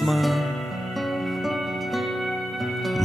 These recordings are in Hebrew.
הזמן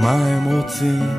מה הם רוצים?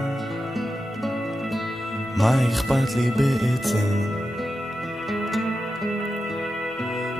מה אכפת לי בעצם?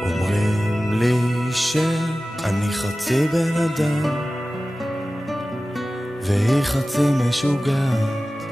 אומרים לי שאני חצי בן אדם והיא חצי משוגעת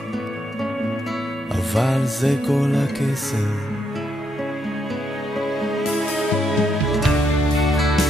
אבל זה כל הקסם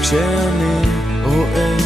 כשאני רואה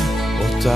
אותך.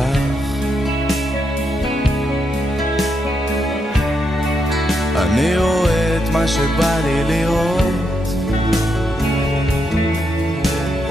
אני רואה את מה שבא לי לראות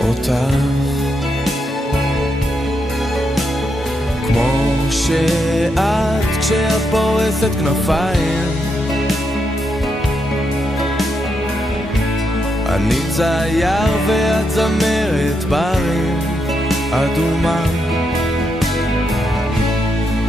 אותך. כמו שאת כשאת פורסת כנפיים. אני צייר ואת זמרת ברים אדומה.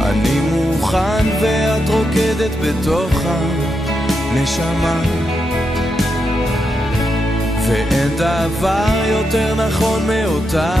אני מוכן ואת רוקדת בתוך הנשמה. ואין דבר יותר נכון מאותה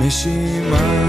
נשימה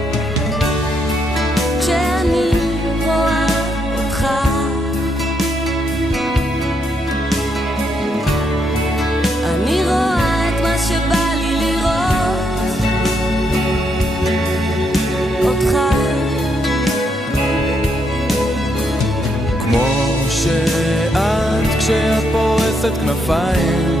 כנפיים.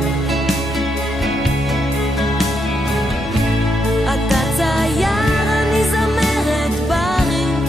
אתה צייר, אני זמרת ברים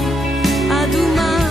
אדומה.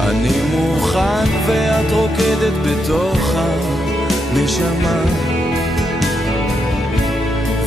אני מוכן ואת רוקדת בתוך הנשמה.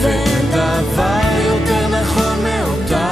ואין דבר יותר נכון מאותה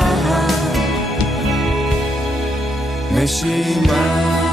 נשימה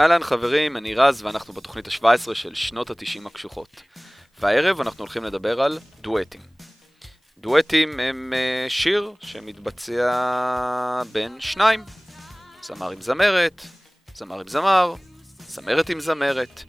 אהלן חברים, אני רז ואנחנו בתוכנית ה-17 של שנות ה-90 הקשוחות. והערב אנחנו הולכים לדבר על דואטים. דואטים הם uh, שיר שמתבצע בין שניים. זמר עם זמרת, זמר עם זמר, זמרת עם זמרת.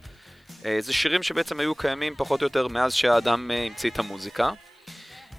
Uh, זה שירים שבעצם היו קיימים פחות או יותר מאז שהאדם uh, המציא את המוזיקה.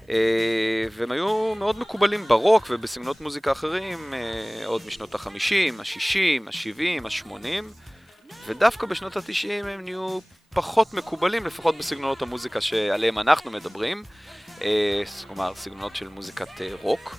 Uh, והם היו מאוד מקובלים ברוק ובסגנונות מוזיקה אחרים, uh, עוד משנות ה-50, ה-60, ה-70, ה-80, ודווקא בשנות ה-90 הם נהיו פחות מקובלים, לפחות בסגנונות המוזיקה שעליהם אנחנו מדברים, uh, כלומר סגנונות של מוזיקת רוק.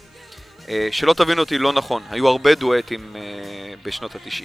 שלא תבינו אותי לא נכון, היו הרבה דואטים בשנות ה-90,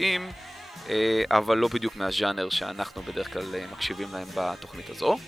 uh, אבל לא בדיוק מהז'אנר שאנחנו בדרך כלל מקשיבים להם בתוכנית הזו.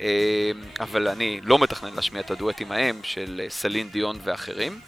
אמ, אבל אני לא מתכנן להשמיע את הדואטים ההם של אה, סלין דיון ואחרים,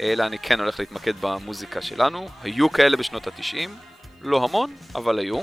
אלא אני כן הולך להתמקד במוזיקה שלנו. היו כאלה בשנות התשעים, לא המון, אבל היו,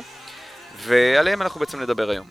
ועליהם אנחנו בעצם נדבר היום.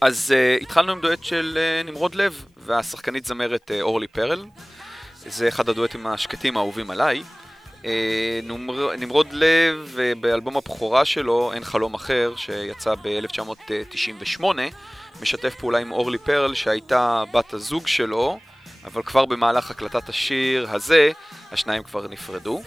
אז uh, התחלנו עם דואט של uh, נמרוד לב והשחקנית זמרת uh, אורלי פרל. זה אחד הדואטים השקטים האהובים עליי. Uh, נמר... נמרוד לב uh, באלבום הבכורה שלו, אין חלום אחר, שיצא ב-1998, משתף פעולה עם אורלי פרל שהייתה בת הזוג שלו, אבל כבר במהלך הקלטת השיר הזה, השניים כבר נפרדו.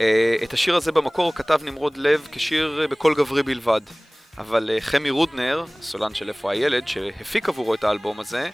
אה, את השיר הזה במקור כתב נמרוד לב כשיר בקול גברי בלבד, אבל אה, חמי רודנר, סולן של איפה הילד, שהפיק עבורו את האלבום הזה,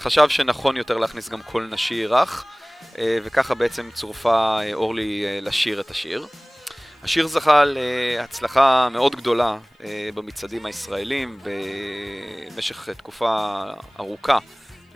חשב שנכון יותר להכניס גם קול נשי רך, אה, וככה בעצם צורפה אורלי לשיר את השיר. השיר זכה להצלחה מאוד גדולה אה, במצעדים הישראלים במשך תקופה ארוכה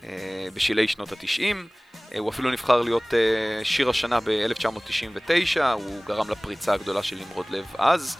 אה, בשלהי שנות התשעים. אה, הוא אפילו נבחר להיות שיר השנה ב-1999, הוא גרם לפריצה הגדולה של נמרוד לב אז,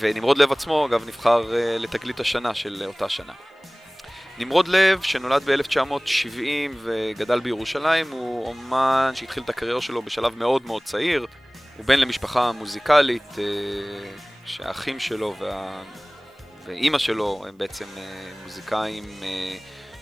ונמרוד לב עצמו, אגב, נבחר לתגלית השנה של אותה שנה. נמרוד לב, שנולד ב-1970 וגדל בירושלים, הוא אומן שהתחיל את הקריירה שלו בשלב מאוד מאוד צעיר. הוא בן למשפחה מוזיקלית, אה, שהאחים שלו וה... ואימא שלו הם בעצם אה, מוזיקאים, אה,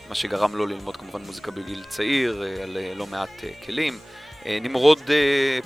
מה שגרם לו ללמוד כמובן מוזיקה בגיל צעיר, על לא מעט כלים. נמרוד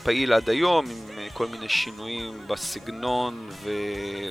פעיל עד היום עם כל מיני שינויים בסגנון ו...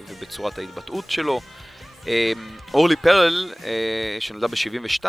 ובצורת ההתבטאות שלו. אורלי פרל, שנולדה ב-72,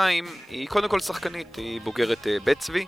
היא קודם כל שחקנית, היא בוגרת בית צבי.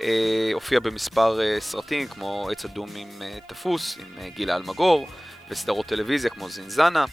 אה, הופיע במספר אה, סרטים כמו עץ אדום עם אה, תפוס, עם אה, גילה אלמגור, וסדרות טלוויזיה כמו זינזנה,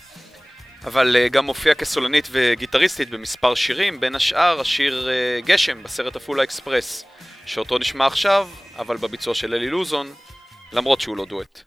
אבל אה, גם הופיע כסולנית וגיטריסטית במספר שירים, בין השאר השיר אה, גשם בסרט עפולה אקספרס, שאותו נשמע עכשיו, אבל בביצוע של אלי לוזון, למרות שהוא לא דואט.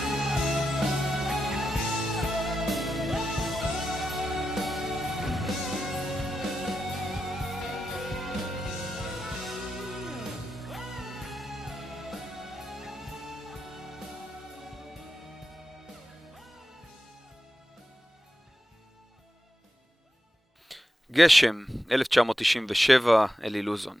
גשם, 1997, אלי לוזון.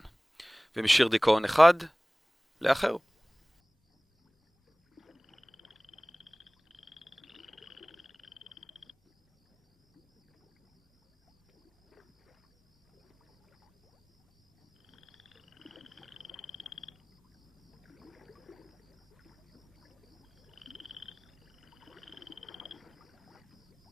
ומשיר דיכאון אחד, לאחר.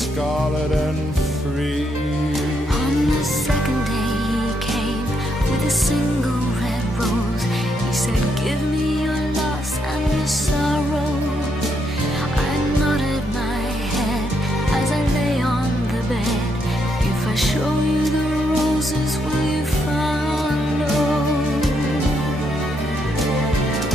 Scarlet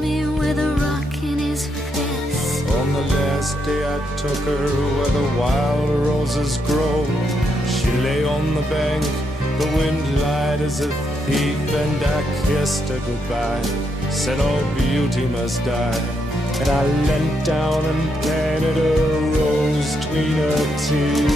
me with a rock in his fist. On the last day I took her where the wild roses grow. She lay on the bank, the wind lied as a thief, and I kissed her goodbye. Said all beauty must die. And I leant down and planted a rose between her teeth.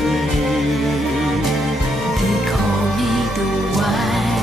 They call me the wild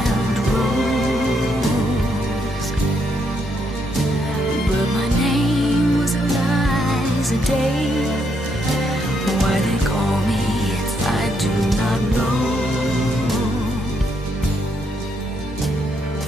Eliza Day. Why they call me, I do not know.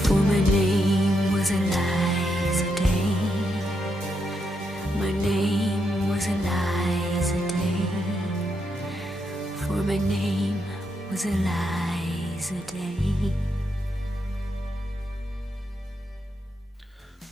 For my name was Eliza Day. My name was Eliza Day. For my name was Eliza Day.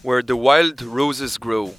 Where the Wild Roses Grow,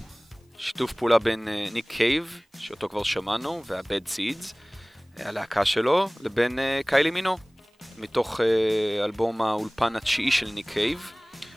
שיתוף פעולה בין אה, ניק קייב, שאותו כבר שמענו, וה-Bad Seeds, אה, הלהקה שלו, לבין אה, קיילי מינו, מתוך אלבום האולפן התשיעי של ניק קייב,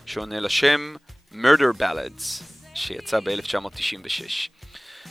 שעונה לשם Murder Ballads, שיצא ב-1996.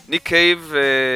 ניק קייב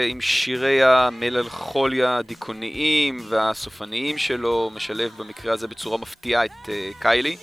עם שירי המלנכוליה הדיכאוניים והסופניים שלו, משלב במקרה הזה בצורה מפתיעה את קיילי.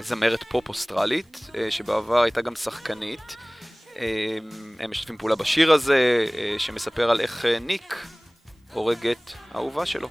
זמרת פופ אוסטרלית, שבעבר הייתה גם שחקנית. אה, הם משתפים פעולה בשיר הזה, אה, שמספר על איך אה, ניק הורג את האהובה שלו.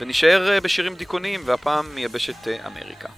ונשאר בשירים דיכאוניים, והפעם מיבשת אה, אמריקה.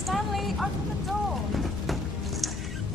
Stanley, open the door.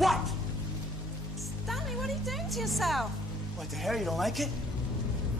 What? Stanley, what are you doing to yourself? What the hell? You don't like it?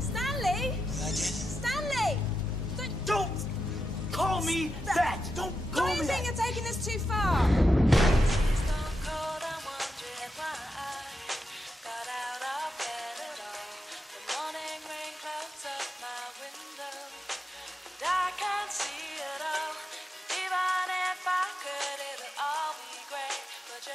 Stanley! Stanley! Don't, Don't call me that. Don't call don't me you think that. you're taking this too far?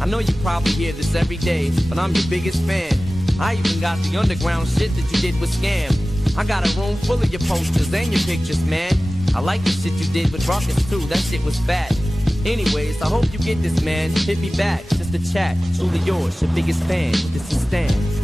I know you probably hear this every day, but I'm your biggest fan. I even got the underground shit that you did with Scam. I got a room full of your posters and your pictures, man. I like the shit you did with Rockets too, that shit was fat. Anyways, I hope you get this, man. Hit me back, just a chat. Truly yours, your biggest fan. This is Stan.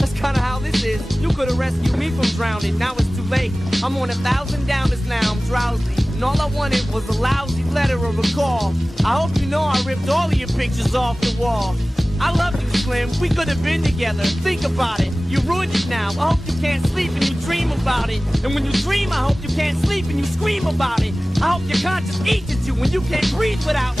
That's kinda how this is. You could have rescued me from drowning. Now it's too late. I'm on a thousand downers now. I'm drowsy. And all I wanted was a lousy letter or a call. I hope you know I ripped all of your pictures off the wall. I love you, Slim. We could have been together. Think about it. You ruined it now. I hope you can't sleep and you dream about it. And when you dream, I hope you can't sleep and you scream about it. I hope your conscience eats at you when you can't breathe without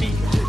me.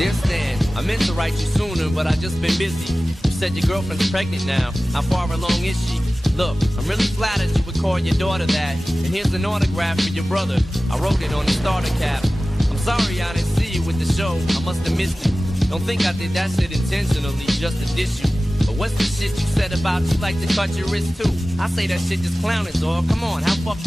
Dear Stan, I meant to write you sooner, but I just been busy. You said your girlfriend's pregnant now. How far along is she? Look, I'm really flattered you would call your daughter that. And here's an autograph for your brother. I wrote it on the starter cap. I'm sorry I didn't see you with the show. I must have missed you. Don't think I did that shit intentionally just to diss you. But what's the shit you said about you like to cut your wrist too? I say that shit just clowning, dog. Come on, how fucked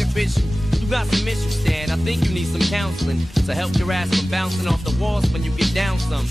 is you? You got some issues, Stan. I think you need some counseling to help your ass from bouncing off the walls when you get down some.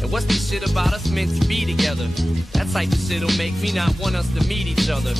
And what's this shit about us meant to be together? That type of shit'll make me not want us to meet each other.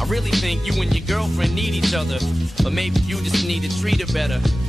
I really think you and your girlfriend need each other, but maybe you just need to treat her better.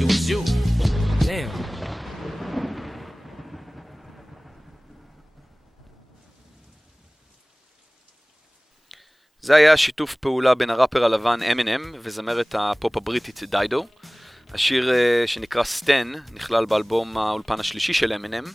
it was you. Damn. זה היה שיתוף פעולה בין הראפר הלבן M&M וזמרת הפופ הבריטית דיידו. השיר אה, שנקרא סטן נכלל באלבום האולפן השלישי של M&M,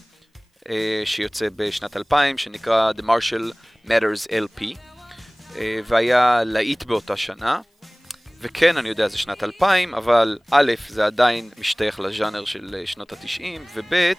שיוצא בשנת 2000, שנקרא The Marshall Matters LP, אה, והיה להיט באותה שנה. וכן, אני יודע, זה שנת 2000, אבל א', זה עדיין משתייך לז'אנר של אה, שנות ה-90, וב',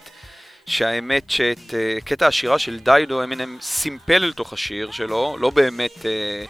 שהאמת שאת אה, קטע השירה של דיידו אמינם סימפל אל תוך השיר שלו, לא באמת אה,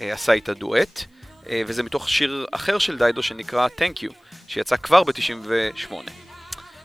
אה, עשה איתה דואט, אה, וזה מתוך שיר אחר של דיידו שנקרא Thank You, שיצא כבר ב-98.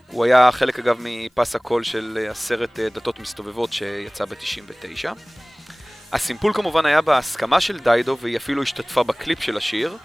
הוא היה חלק אגב מפס הקול של הסרט דתות מסתובבות שיצא ב-99. הסימפול כמובן היה בהסכמה של דיידו והיא אפילו השתתפה בקליפ של השיר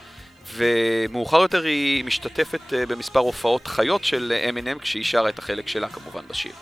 ומאוחר יותר היא משתתפת אה, במספר הופעות חיות של M&M כשהיא שרה את החלק שלה כמובן בשיר.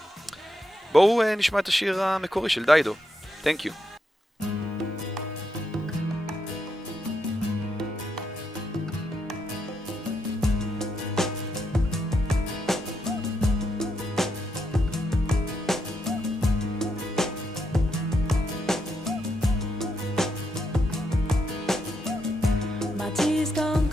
בואו אה, נשמע את השיר המקורי של דיידו. Thank you.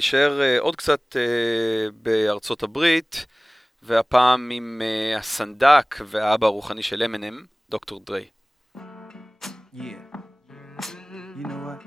ונשאר אה, עוד קצת אה, בארצות הברית, והפעם עם אה, הסנדק והאבא הרוחני של M&M, דוקטור דריי. Yeah. You know what?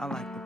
I like the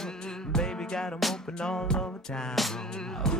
Got 'em open all over town.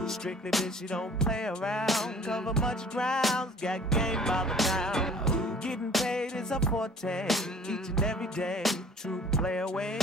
Strictly bitch, you don't play around. Cover much ground, got game by the pound. Getting paid is a forte, each and every day. True play away.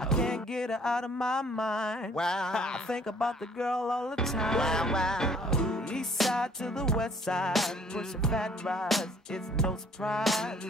I can't get her out of my mind. Wow. I think about the girl all the time. Wow, wow. East side to the west side, pushing fat rides, it's no surprise.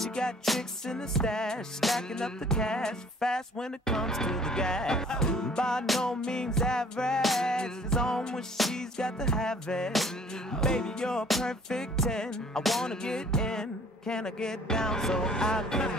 She got tricks in the stash, stacking up the cash, fast when it comes to the gas. By no means average, it's on when she's got to have it. Baby, you're a perfect 10. I wanna get in, can I get down so I can?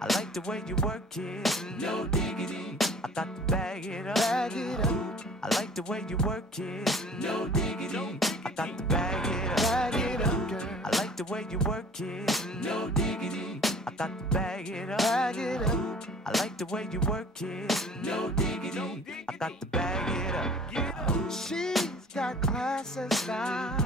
I like the way you work it, no diggity. I got to bag it up. Bag it up. I like the way you work it. No diggity. I got to bag it up. Bag it up, girl. I like the way you work it. No diggity. I got to bag it up. Bag it up. I like the way you work it. No diggity. I got to bag it up. She's got class and style,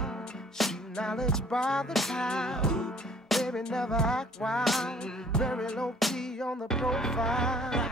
street knowledge by the time. Baby never act wild, very low key on the profile.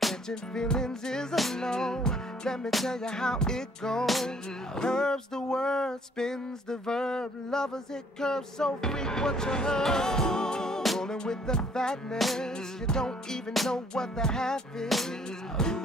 Catching feelings is a no. Let me tell you how it goes. Curves the word, spins the verb. Lovers hit curves so freak what you heard. Rolling with the fatness, you don't even know what the half is.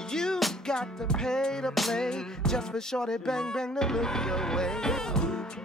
You got to pay to play just for shorty bang bang to look your way.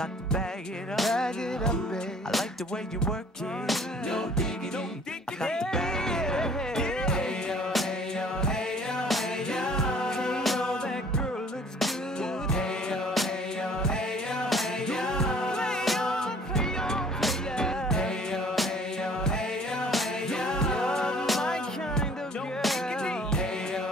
I to bag it up. Bag it up, babe. I like the way you work it. No diggity. I got to bag it up.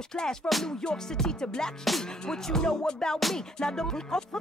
First class from New York City to Black Street. What you know about me? Now the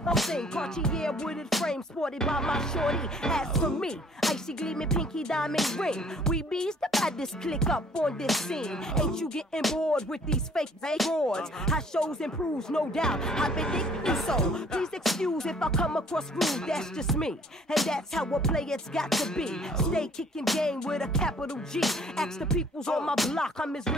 I'm saying Cartier wooded frame sported by my shorty. As for me, icy gleaming pinky diamond ring. We bees the baddest click up on this scene. Ain't you getting bored with these fake fake broads? How shows improves, no doubt. I've been thinking so. Please excuse if I come across rude. That's just me, and that's how a It's got to be. Stay kicking game with a capital G. Ask the peoples on my block, I'm as real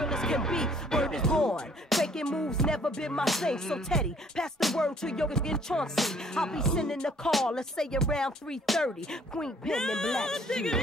as can be. Word is born. Faking moves never been my thing. So Teddy, pass the word to Yoga and Chauncey. I'll be sending the call, let's say around 3:30. Queen Pen and Black Street. I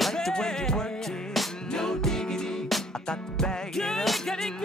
like the way you work it. No diggity. I got to bag it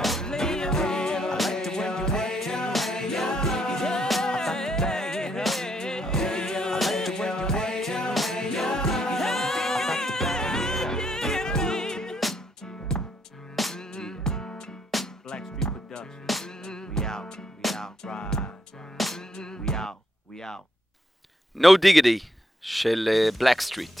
No Diggity של בלק סטריט.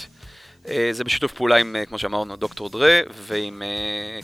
זה בשיתוף פעולה עם, אה, כמו שאמרנו, דוקטור דרה ועם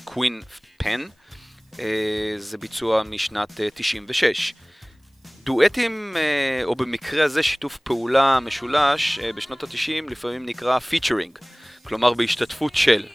קווין פן. זה ביצוע משנת אה, 96. דואטים, אה, או במקרה הזה שיתוף פעולה משולש, אה, בשנות ה-90 לפעמים נקרא featuring, כלומר בהשתתפות של.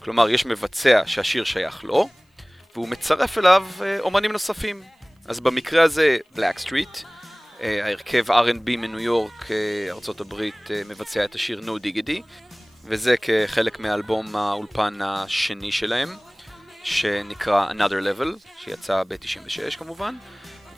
כלומר, יש מבצע שהשיר שייך לו, והוא מצרף אליו אה, אומנים נוספים. אז במקרה הזה, בלק סטריט, ההרכב R&B מניו יורק, אה, ארצות הברית, אה, מבצע את השיר No Diggity, וזה כחלק מאלבום האולפן השני שלהם, שנקרא Another Level, שיצא ב-96 כמובן,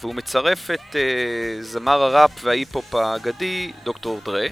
והוא מצרף את אה, זמר הראפ וההיפ-הופ האגדי, דוקטור דרה,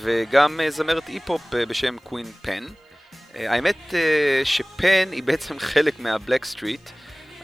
וגם אה, זמרת אה, בשם קווין פן. אה, האמת אה, שפן היא בעצם חלק מהבלק סטריט,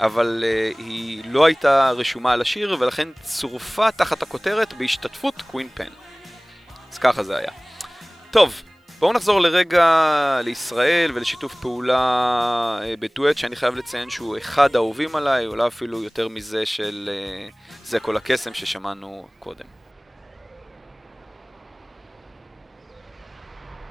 אבל אה, היא לא הייתה רשומה על השיר, ולכן צורפה תחת הכותרת בהשתתפות קווין פן. אז ככה זה היה. טוב, בואו נחזור לרגע לישראל ולשיתוף פעולה אה, בדואט שאני חייב לציין שהוא אחד האהובים עליי, אולי אפילו יותר מזה של אה, זה כל הקסם ששמענו קודם.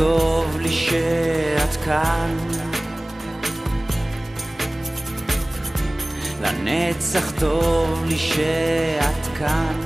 טוב לי שאת כאן. לנצח טוב לי שאת כאן.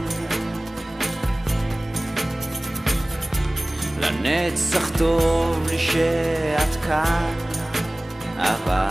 לנצח טוב לי שאת כאן אבל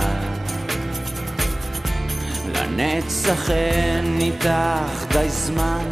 לנצח אין איתך די זמן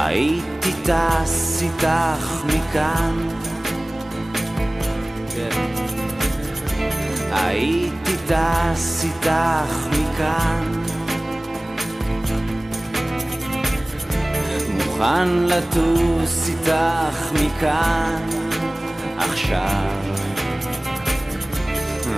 הייתי טס איתך מכאן. כן. הייתי טס איתך מכאן. מוכן לטוס איתך מכאן. עכשיו.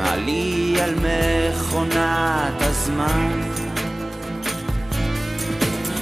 עלי על מכונת הזמן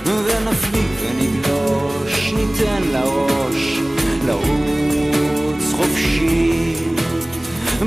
ונפליג ונגלוש, ניתן לראש לרוץ חופשי.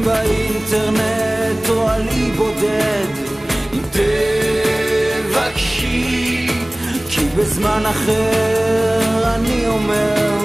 באינטרנט או על אי בודד אם תבקשי כי בזמן אחר אני אומר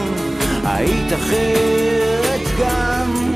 היית אחרת גם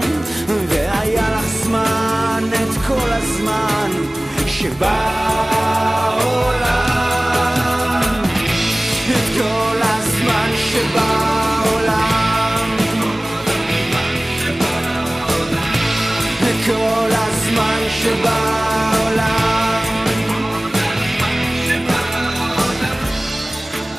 והיה לך זמן את כל הזמן שבעולם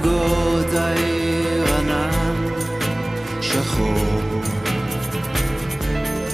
גגות העיר ענן שחור.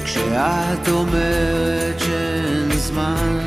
כשאת אומרת שאין זמן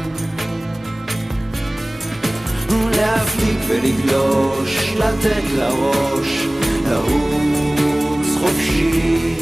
להפליג ולגלוש, לתת לראש, לרוץ חופשי.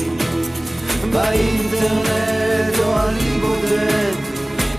באינטרנט או אי בודד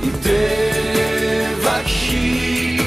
אם תבקשי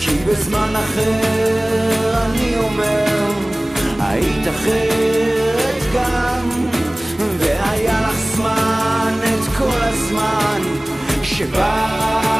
כי בזמן אחר אני אומר היית אחרת גם והיה לך זמן את כל הזמן שבעולם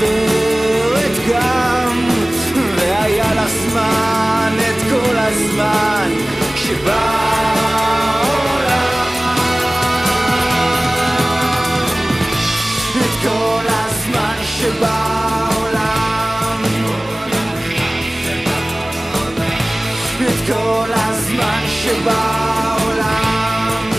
nothing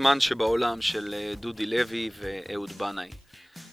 הזמן שבעולם של אה, דודי לוי ואהוד בנאי.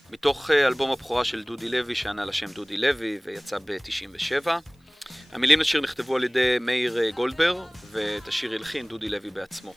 מתוך אה, אלבום הבכורה של דודי לוי שענה לשם דודי לוי ויצא ב-97. המילים לשיר נכתבו על ידי מאיר אה, גולדבר ואת השיר הלחין דודי לוי בעצמו.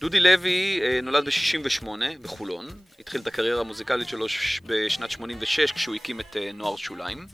דודי לוי נולד ב-68 בחולון, התחיל את הקריירה המוזיקלית שלו בשנת 86 כשהוא הקים את נוער שוליים,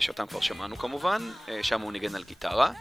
שאותם כבר שמענו כמובן, שם הוא ניגן על גיטרה.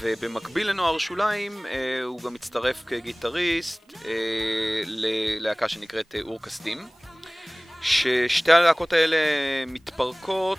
ובמקביל לנוער שוליים אה, הוא גם הצטרף כגיטריסט אה, ללהקה שנקראת אה, אור כסדים. ששתי הלהקות האלה מתפרקות,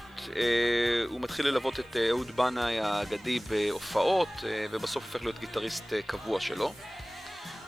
הוא מתחיל ללוות את אה, אהוד בנאי האגדי בהופעות, ובסוף הופך להיות גיטריסט קבוע שלו.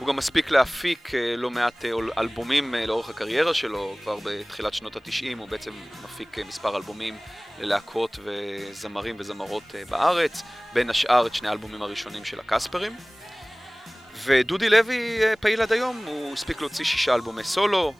הוא גם מספיק להפיק אה, לא מעט אה, אלבומים אה, לאורך הקריירה שלו, כבר בתחילת שנות התשעים הוא בעצם מפיק מספר אלבומים ללהקות וזמרים וזמרות בארץ, בין השאר את שני האלבומים הראשונים של הקספרים. ודודי לוי פעיל עד היום, הוא הספיק להוציא שישה אלבומי סולו.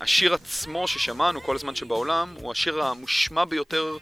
השיר עצמו ששמענו כל הזמן שבעולם הוא השיר המושמע ביותר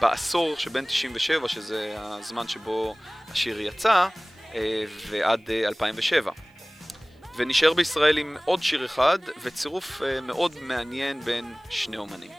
בעשור שבין 97, שזה הזמן שבו השיר יצא, ועד אה, 2007. ונשאר בישראל עם עוד שיר אחד, וצירוף אה, מאוד מעניין בין שני אומנים.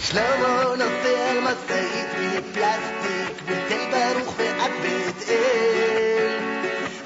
שלמה נוסע משאית מפלסטיק מתל ברוך ועד בית אל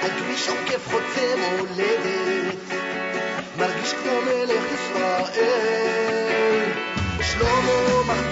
על כביש עוקף חוצה מולדת מרגיש כמו מלך ישראל שלמה מחזיק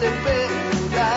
לפעולה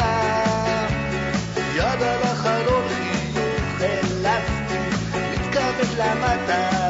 יד על החלון חיוך אלסטי מתכוון למטרה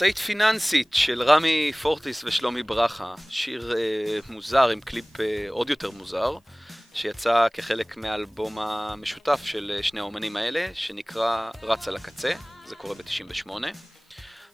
משאית פיננסית של רמי פורטיס ושלומי ברכה, שיר אה, מוזר עם קליפ אה, עוד יותר מוזר, שיצא כחלק מהאלבום המשותף של אה, שני האומנים האלה, שנקרא רץ על הקצה, זה קורה ב-98.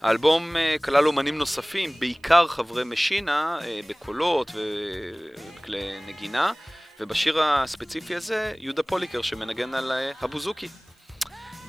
האלבום אה, כלל אומנים נוספים, בעיקר חברי משינה, אה, בקולות ובכלי נגינה, ובשיר הספציפי הזה, יהודה פוליקר שמנגן על אה, הבוזוקי.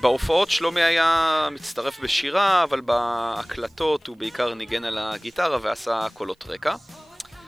בהופעות שלומי היה מצטרף בשירה, אבל בהקלטות הוא בעיקר ניגן על הגיטרה ועשה קולות רקע.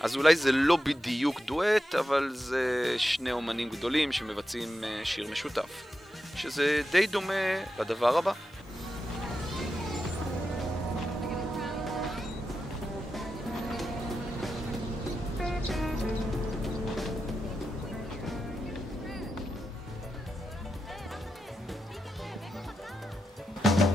אז אולי זה לא בדיוק דואט, אבל זה שני אומנים גדולים שמבצעים אה, שיר משותף. שזה די דומה לדבר הבא.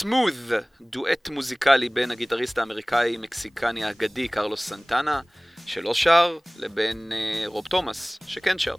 Smooth, דואט מוזיקלי בין הגיטריסט האמריקאי-מקסיקני האגדי קרלוס סנטנה, שלא שר, לבין אה, רוב תומאס, שכן שר.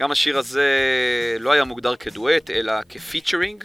גם השיר הזה לא היה מוגדר כדואט, אלא כ-featuring,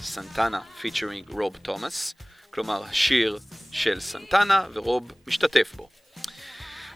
סנטנה featuring רוב תומאס, כלומר השיר של סנטנה ורוב משתתף בו.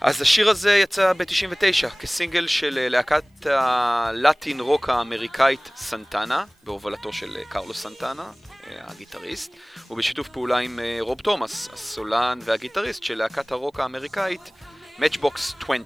אז השיר הזה יצא ב-99 כסינגל של אה, להקת הלטין רוק האמריקאית סנטנה, בהובלתו של אה, קרלוס סנטנה, אה, הגיטריסט, ובשיתוף פעולה עם אה, רוב תומאס, הסולן והגיטריסט של להקת הרוק האמריקאית Matchbox 20.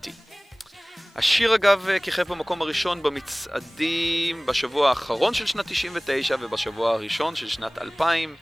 השיר אגב אה, כיכב במקום הראשון במצעדים בשבוע האחרון של שנת 99 ובשבוע הראשון של שנת 2000,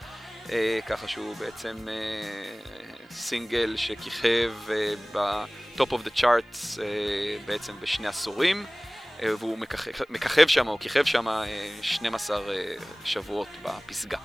אה, ככה שהוא בעצם אה, סינגל שכיכב אה, of the charts אה, בעצם בשני עשורים, והוא מככב, שם, או כיכב שם אה, 12 אה, שבועות בפסגה.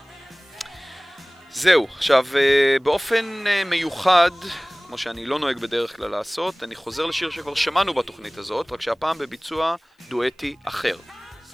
זהו, עכשיו אה, באופן אה, מיוחד, כמו שאני לא נוהג בדרך כלל לעשות, אני חוזר לשיר שכבר שמענו בתוכנית הזאת, רק שהפעם בביצוע דואטי אחר.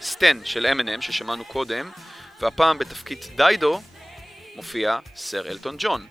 סטן של M&M ששמענו קודם, והפעם בתפקיד דיידו מופיע סר אלטון ג'ון.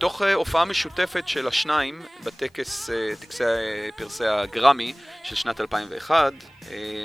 מתוך אה, הופעה משותפת של השניים בטקס, אה, טקסי אה, פרסי הגרמי של שנת 2001, אה,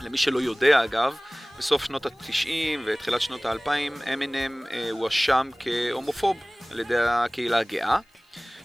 למי שלא יודע אגב, בסוף שנות ה-90 ותחילת שנות ה-2000, אמינם הואשם כהומופוב על ידי הקהילה הגאה,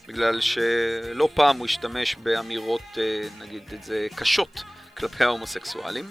בגלל שלא פעם הוא השתמש באמירות, נגיד את זה, קשות כלפי ההומוסקסואלים.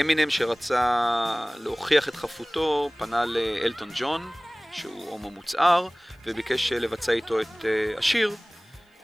אמינם שרצה להוכיח את חפותו פנה לאלטון ג'ון, שהוא הומו מוצהר, וביקש אה, לבצע איתו את אה, השיר,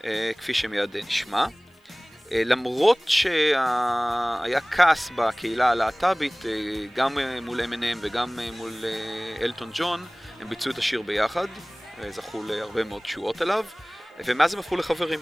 אה, כפי שמיד נשמע. למרות שהיה כעס בקהילה הלהט"בית, גם מול M&M וגם מול אלטון ג'ון, הם ביצעו את השיר ביחד, וזכו להרבה מאוד תשואות עליו, ומאז הם הפכו לחברים.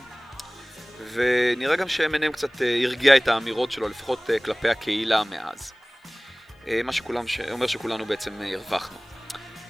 ונראה גם ש-M&M קצת הרגיע את האמירות שלו, לפחות כלפי הקהילה מאז. מה שכולם. אומר שכולנו בעצם הרווחנו.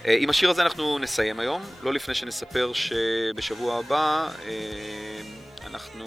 אה, עם השיר הזה אנחנו נסיים היום, לא לפני שנספר שבשבוע הבא אה, אנחנו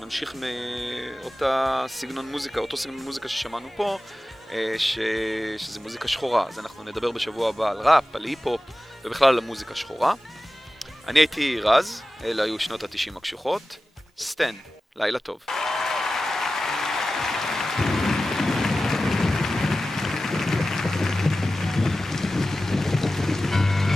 נמשיך מאותה סגנון מוזיקה, אותו סגנון מוזיקה ששמענו פה, אה, ש... שזה מוזיקה שחורה. אז אנחנו נדבר בשבוע הבא על ראפ, על היפ-הופ ובכלל על המוזיקה שחורה. אני הייתי רז, אלה היו שנות התשעים הקשוחות. סטן, לילה טוב.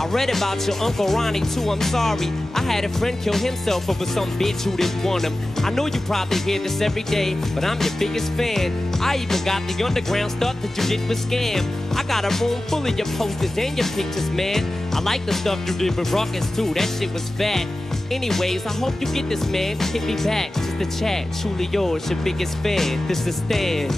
I read about your Uncle Ronnie too, I'm sorry. I had a friend kill himself over some bitch who didn't want him. I know you probably hear this every day, but I'm your biggest fan. I even got the underground stuff that you did with Scam. I got a room full of your posters and your pictures, man. I like the stuff you did with Ruckus too, that shit was fat. Anyways, I hope you get this, man. Hit me back, just a chat. Truly yours, your biggest fan. This is Stan.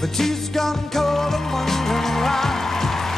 But she's gone cold and wondering why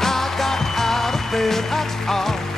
I got out of bed at all.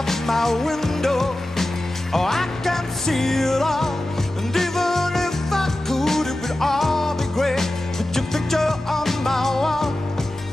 Up my window. Oh, I can see it all. And even if I could, it would all be great. Put your picture on my wall.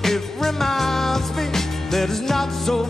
It reminds me that it's not so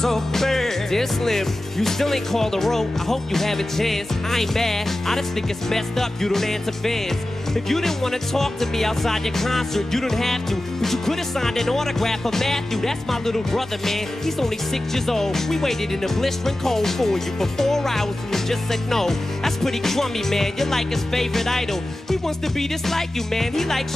so bad. Dear Slim, you still ain't called a rope. I hope you have a chance. I ain't mad. I just think it's messed up you don't answer fans. If you didn't want to talk to me outside your concert, you didn't have to. But you could have signed an autograph for Matthew. That's my little brother, man. He's only six years old. We waited in the blistering cold for you for four hours and you just said no. That's pretty crummy, man. You're like his favorite idol. He wants to be just like you, man. He likes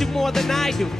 you more than I do.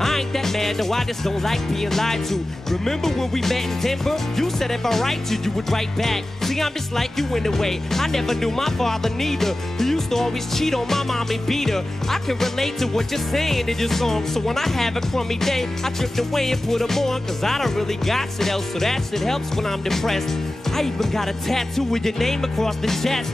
I ain't that mad, though I just don't like being lied to. Remember when we met in Denver? You said if I write you, you would write back. See, I'm just like you in a way. I never knew my father neither. He used to always cheat on my mom and beat her. I can relate to what you're saying in your song. So when I have a crummy day, I drift away and put them on. Cause I don't really got shit else. So that shit helps when I'm depressed. I even got a tattoo with your name across the chest.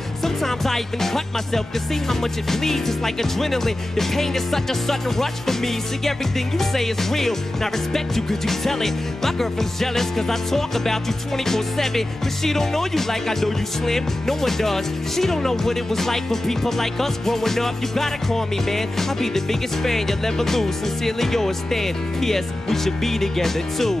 Sometimes I even cut myself to see how much it bleeds. It's like adrenaline. The pain is such a sudden rush for me. See, everything you say is real. And I respect you cause you tell it. My girlfriend's jealous cause I talk about you 24 7. But she don't know you like I know you slim. No one does. She don't know what it was like for people like us growing up. You gotta call me, man. I'll be the biggest fan you'll ever lose. Sincerely yours, Stan. P.S. We should be together too.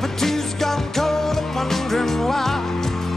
My tea's gone cold, I'm wondering why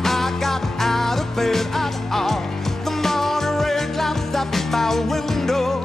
I got out of bed at all. The morning rain clouds up my window,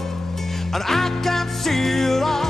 and I can't see it all.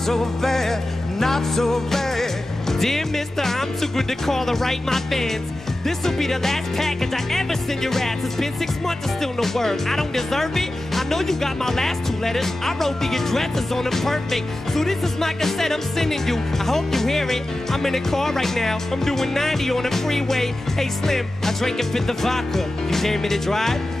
So bad, not so bad. Dear mister, I'm too good to call to write my fans. This'll be the last package I ever send your ass. It's been six months and still no word. I don't deserve it. I know you got my last two letters. I wrote the addresses on them perfect. So this is my cassette I'm sending you. I hope you hear it. I'm in a car right now. I'm doing 90 on the freeway. Hey Slim, I drank a fifth of vodka. You dare me to drive?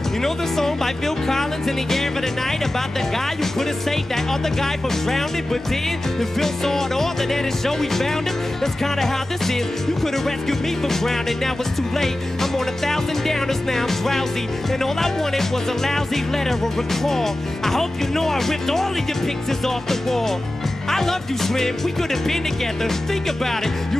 You know the song by Phil Collins in the air of the night about the guy who could have saved that other guy from drowning, but didn't. And Phil saw it all, and at his show he found him. That's kinda how this is. You could have rescued me from drowning, now it's too late. I'm on a thousand downers now, I'm drowsy. And all I wanted was a lousy letter or a call. I hope you know I ripped all of your pictures off the wall. I love you, Slim. We could have been together. Think about it. You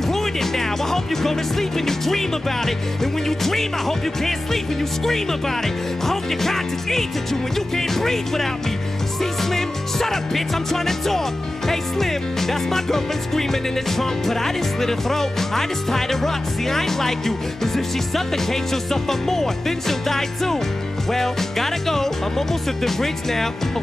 ruined it now. I hope you go to sleep and you dream about it. And when you dream, I hope you can't sleep and you scream about it. I hope your conscience eats at you and you can't breathe without me. See, Slim? Shut up, bitch. I'm trying to talk. Hey, Slim, that's my girlfriend screaming in the trunk. But I didn't slit her throat. I just tied her up. See, I ain't like you. Cause if she suffocates, she'll suffer more. Then she'll die too. Well, gotta go. I'm almost at the bridge now. Oh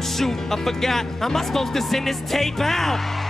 shoot, I forgot. How am I supposed to send this tape out?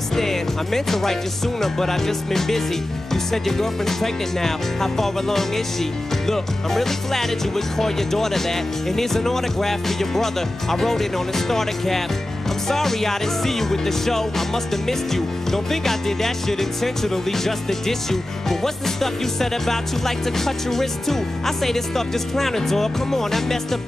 Stan, I meant to write you sooner, but I've just been busy. You said your girlfriend's pregnant now. How far along is she? Look, I'm really flattered you would call your daughter that. And here's an autograph for your brother. I wrote it on a starter cap. I'm sorry I didn't see you with the show. I must have missed you. Don't think I did that shit intentionally just to diss you. But what's the stuff you said about you like to cut your wrist too? I say this stuff just clowning, dog. Come on, that messed up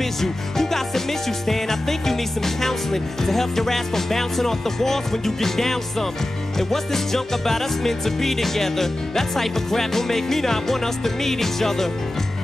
is you. You got some issues, Stan. I think you need some counseling to help your ass from bouncing off the walls when you get down some. And what's this junk about us meant to be together? That type of crap will make me not want us to meet each other.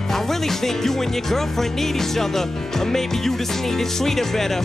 I really think you and your girlfriend need each other. Or maybe you just need to treat her better.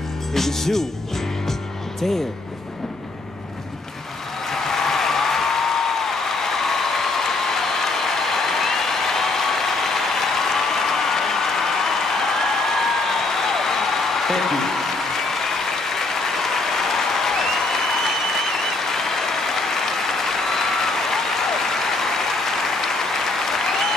it was you. Damn.